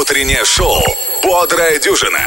Утреннее шоу «Бодрая дюжина».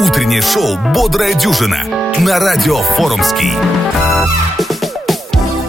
Утреннее шоу «Бодрая дюжина» на радио «Форумский».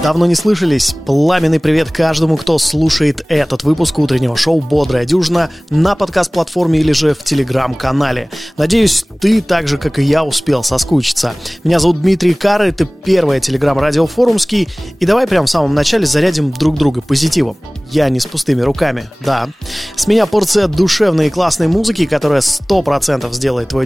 Давно не слышались. Пламенный привет каждому, кто слушает этот выпуск утреннего шоу «Бодрая дюжина» на подкаст-платформе или же в телеграм-канале. Надеюсь, ты так же, как и я, успел соскучиться. Меня зовут Дмитрий Кара, это первое телеграм-радио «Форумский». И давай прямо в самом начале зарядим друг друга позитивом. Я не с пустыми руками, да. С меня порция душевной и классной музыки, которая 100% сделает твой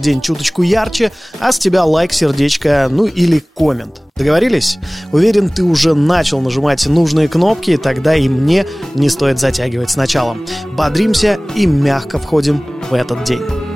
день чуточку ярче, а с тебя лайк, сердечко, ну или коммент. Договорились? Уверен, ты уже начал нажимать нужные кнопки, тогда и мне не стоит затягивать с началом. Бодримся и мягко входим в этот день.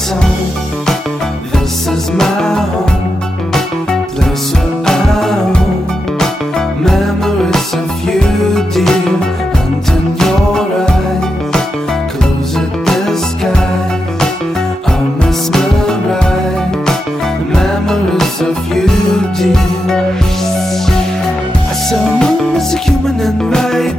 song.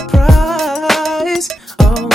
Acts surprised. Oh,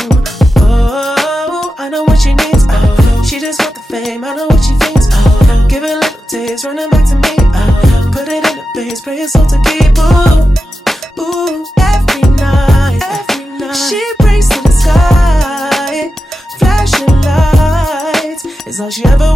oh, I know what she needs. Oh, she just want the fame. I know what she thinks. Oh, give it a little taste, running back to me. Oh, put it in the face, pray it's all to keep. Ooh, ooh, every night, every night. She prays to the sky, flashing lights. It's all she ever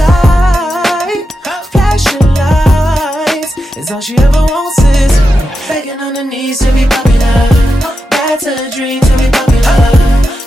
sky, flashing lights. It's all she ever wants is begging on her knees to be popular. That's a dream to be popular.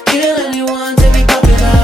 Kill anyone to be popular.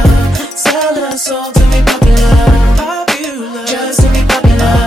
Sell her soul to be popular. Popular, just to be popular.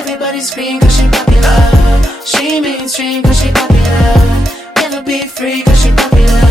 Everybody scream cause she popular. She mainstream cause she popular. Never be free cause she popular.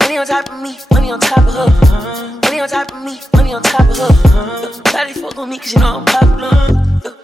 Money on top of me, money on top of her. On top of me, money on top of her. Shawty fuck with me cause you know I'm popular.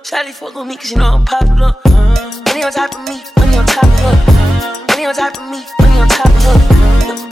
Shawty fuck with me cause you know I'm popular. Money on top of me, money on top of her. Money on top of me, money on top of her.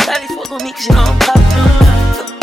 Shawty fuck with me cause you know I'm popular.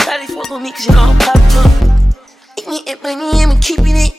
Shawty fuck with me cause you know I'm popular. Eating it, money, I'm keeping it.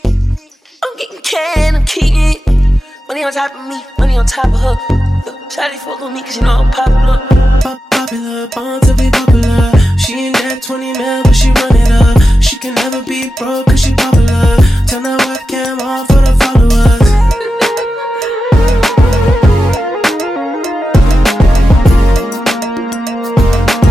I'm getting can, I'm keeping it. Money on top of me, money on top of her. Shawty fuck with me cause you know I'm popular. Pop popular, born to be popular. She ain't that 20 mil, but she run it up. She can never be broke cause she popular. Turn that webcam on for the followers.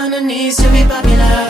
On to be popular.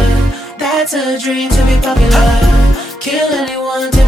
That's a dream to be popular. Kill anyone.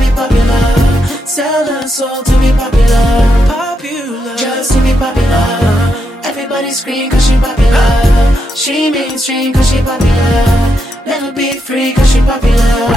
Sell her soul to be popular. Popular, just to be popular. Everybody scream cause she popular. She mainstream cause she popular. Never be free cause she popular.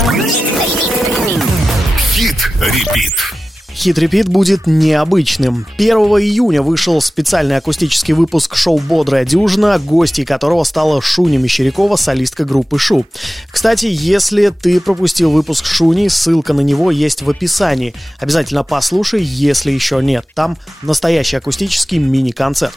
Хит «Репит». Хит-репит будет необычным. 1 июня вышел специальный акустический выпуск шоу «Бодрая дюжина», гостей которого стала Шуня Мещерякова, солистка группы «Шу». Кстати, если ты пропустил выпуск Шуни, ссылка на него есть в описании. Обязательно послушай, если еще нет. Там настоящий акустический мини-концерт.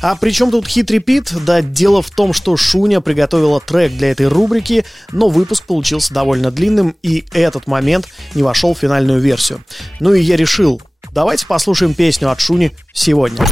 А при чем тут хит-репит? Да дело в том, что Шуня приготовила трек для этой рубрики, но выпуск получился довольно длинным, и этот момент не вошел в финальную версию. Ну и я решил, давайте послушаем песню от Шуни сегодня.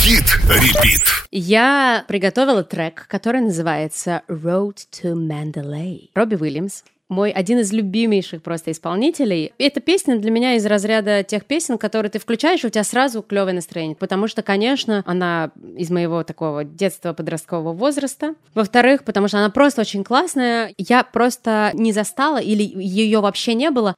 Хит «Репит». Я приготовила трек, который называется Road to Mandalay. Робби Уильямс. Мой один из любимейших просто исполнителей. Эта песня для меня из разряда тех песен, которые ты включаешь, у тебя сразу клевое настроение. Потому что, конечно, она из моего такого детства подросткового возраста. Во-вторых, потому что она просто очень классная. Я просто не застала, или ее вообще не было,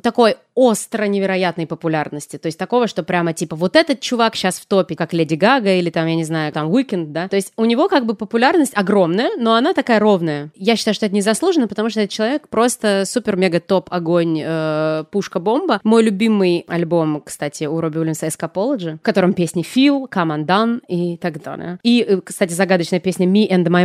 такой остро невероятной популярности. То есть такого, что прямо типа вот этот чувак сейчас в топе, как Леди Гага или там, я не знаю, там Уикенд, да. То есть у него как бы популярность огромная, но она такая ровная. Я считаю, что это незаслуженно, потому что этот человек просто это супер-мега-топ огонь э, пушка-бомба. Мой любимый альбом, кстати, у Робби Уильямса Escapology, в котором песни Feel, Come Undone и так далее. И, э, кстати, загадочная песня Me and My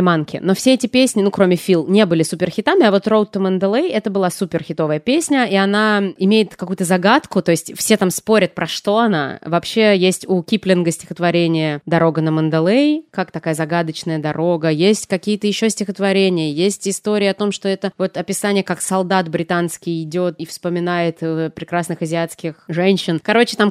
Monkey. Но все эти песни, ну, кроме Feel, не были суперхитами, а вот Road to Mandalay — это была суперхитовая песня, и она имеет какую-то загадку, то есть все там спорят, про что она. Вообще есть у Киплинга стихотворение «Дорога на Мандалей», как такая загадочная дорога. Есть какие-то еще стихотворения, есть история о том, что это вот описание, как солдат британский идет и вспоминает э, прекрасных азиатских женщин. Короче, там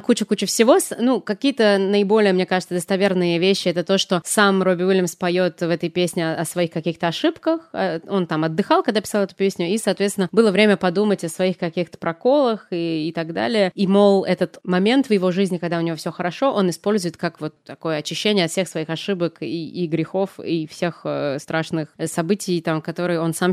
куча-куча всего. Ну, какие-то наиболее, мне кажется, достоверные вещи — это то, что сам Робби Уильямс поет в этой песне о своих каких-то ошибках. Э, Он там отдыхал, когда писал эту песню, и, соответственно, было время подумать о своих каких-то проколах и, и так далее. И, мол, этот момент в его жизни, когда у него все хорошо, он использует как вот такое очищение от всех своих ошибок и, и грехов, и всех э, страшных событий, там, которые он сам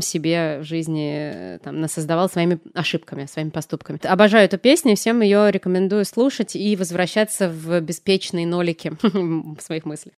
себе в жизни там, насоздавал своими ошибками, своими поступками. Обожаю эту песню, всем ее рекомендую слушать и возвращаться в беспечные нолики своих мыслей.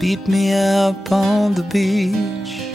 Beat me up on the beach.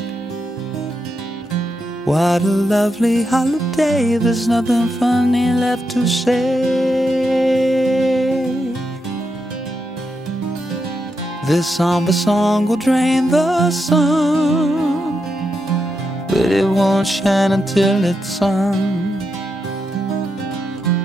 What a lovely holiday. There's nothing funny left to say. This somber song will drain the sun, but it won't shine until it's sung.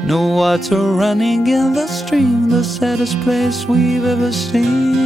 No water running in the stream, the saddest place we've ever seen.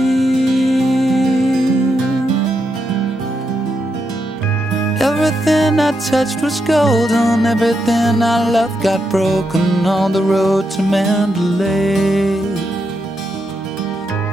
Everything I touched was golden, everything I loved got broken on the road to Mandalay.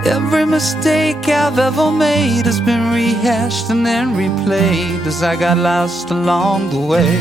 Every mistake I've ever made has been rehashed and then replayed as I got lost along the way.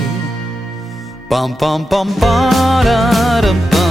Bum bum bum da bum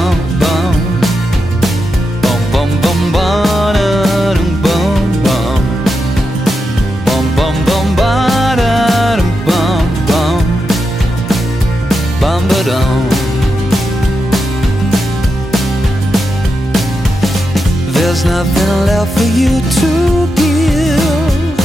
nothing left for you to give.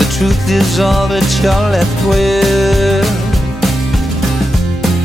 The truth is all that you're left with.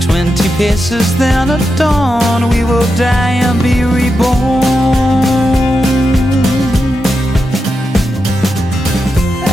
Twenty paces, then at dawn, we will die and be reborn.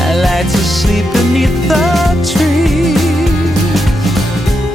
I like to sleep beneath the trees,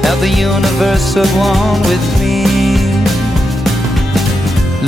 have the universe at one with me.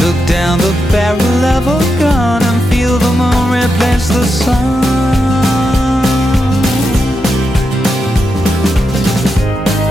Look down the barrel of a gun and feel the moon replace the sun.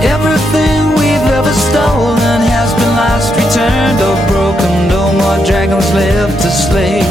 Everything we've ever stolen has been lost, returned, or broken. No more dragons left to slay.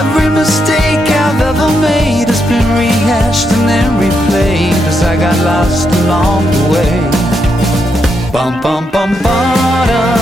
Every mistake I've ever made has been rehashed and then replayed as I got lost along the way. Bum bum bum bum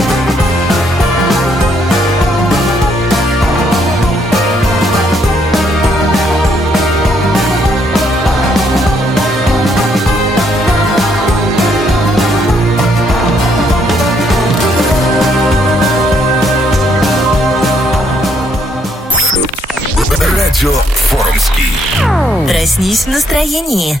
Проснись в настроении.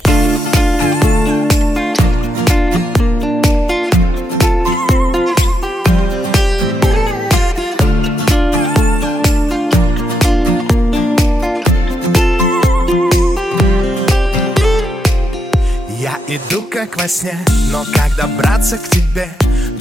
как во сне Но как добраться к тебе?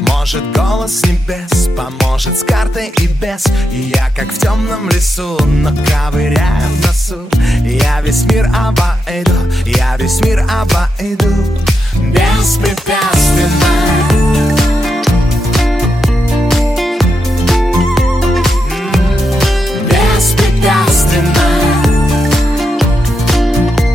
Может голос небес Поможет с картой и без И я как в темном лесу Но ковыряю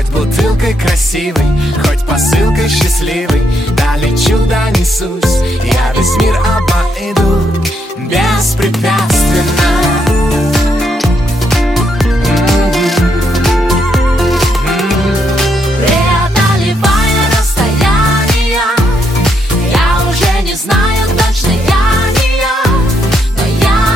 Хоть бутылкой красивой Хоть посылкой счастливой. Да лечу, да Я весь мир обойду Беспрепятственно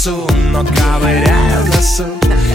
лесу, но ковыряю в носу.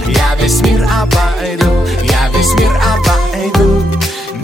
Я весь мир обойду, я весь мир обойду.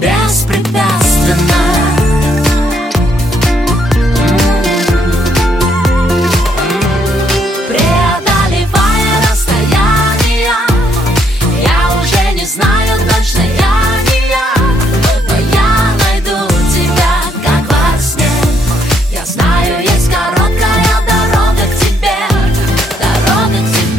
Беспрепятственно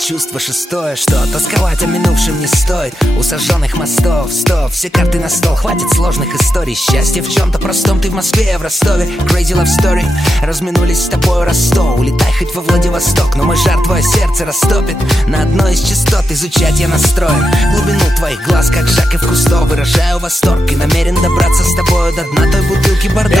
чувство шестое, что тосковать о минувшем не стоит. У сожженных мостов, стоп, все карты на стол, хватит сложных историй. Счастье в чем-то простом, ты в Москве, я в Ростове. Crazy love story, разминулись с тобой Ростов Улетай хоть во Владивосток, но мой жар твое сердце растопит. На одной из частот изучать я настроен. Глубину твоих глаз, как Жак и в Кусто. Выражаю восторг и намерен добраться с тобою до дна той бутылки Бордо.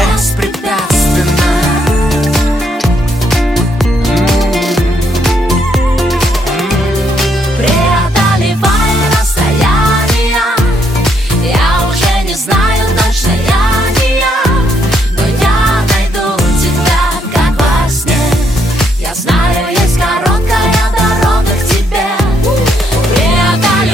Беспрепятственно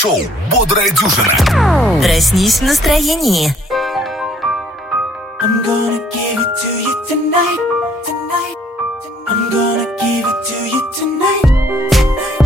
шоу «Бодрая дюжина». Проснись в настроении. I'm gonna give it to you tonight, tonight. I'm gonna give it to you tonight, tonight.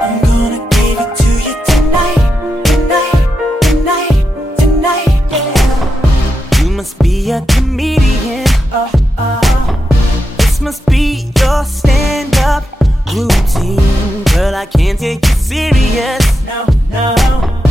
I'm gonna give it to you tonight, tonight, tonight, tonight. Yeah. You must be a comedian. I can't take you serious. No, no.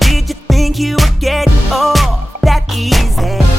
Did you think you were getting off that easy?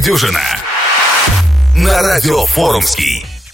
Дюжина» на радио Форумский.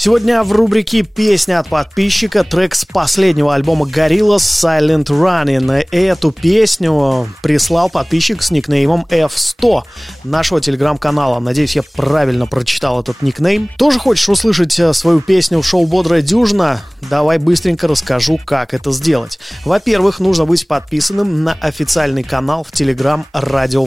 Сегодня в рубрике «Песня от подписчика» трек с последнего альбома Gorillaz Silent Running. Эту песню прислал подписчик с никнеймом F100 нашего телеграм-канала. Надеюсь, я правильно прочитал этот никнейм. Тоже хочешь услышать э, свою песню в шоу «Бодрая дюжина»? Давай быстренько расскажу, как это сделать. Во-первых, нужно быть подписанным на официальный канал в телеграм «Радио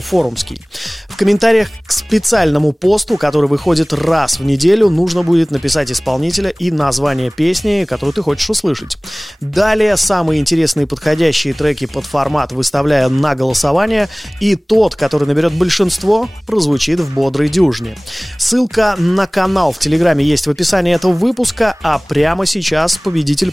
Форумский». В комментариях к специальному посту, который выходит раз в неделю, нужно будет написать исполнитель исполнителя и название песни, которую ты хочешь услышать. Далее самые интересные подходящие треки под формат выставляя на голосование, и тот, который наберет большинство, прозвучит в бодрой дюжне. Ссылка на канал в Телеграме есть в описании этого выпуска, а прямо сейчас победитель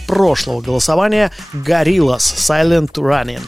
прошлого голосования Gorillaz Silent Running.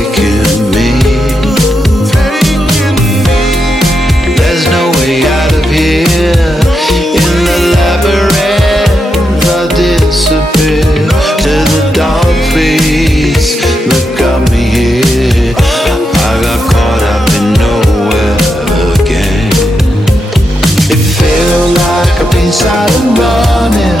inside and running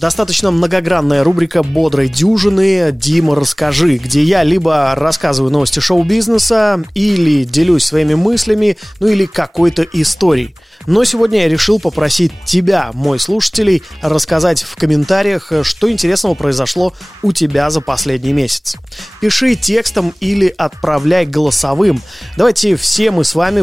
Достаточно многогранная рубрика бодрой дюжины «Дима, расскажи», где я либо рассказываю новости шоу-бизнеса, или делюсь своими мыслями, ну или какой-то историей. Но сегодня я решил попросить тебя, мой слушателей, рассказать в комментариях, что интересного произошло у тебя за последний месяц. Пиши текстом или отправляй голосовым. Давайте все мы с вами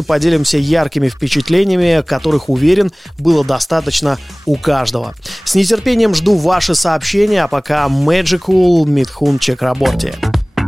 поделимся яркими впечатлениями, которых, уверен, было достаточно у каждого. С нетерпением жду ваши сообщения, а пока Magical Митхун Чекраборти.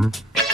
Слушай,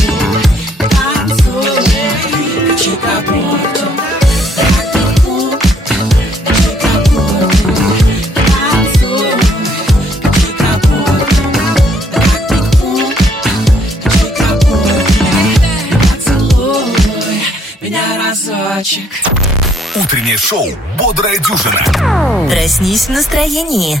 шоу «Бодрая дюжина». Проснись в настроении.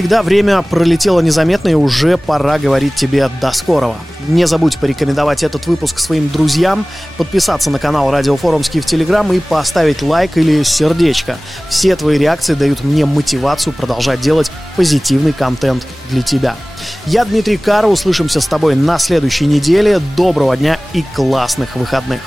Всегда, время пролетело незаметно и уже пора говорить тебе до скорого. Не забудь порекомендовать этот выпуск своим друзьям, подписаться на канал Радио Форумский в Телеграм и поставить лайк или сердечко. Все твои реакции дают мне мотивацию продолжать делать позитивный контент для тебя. Я Дмитрий Кара, услышимся с тобой на следующей неделе. Доброго дня и классных выходных.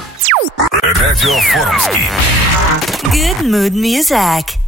Радио Форумский. Good mood music.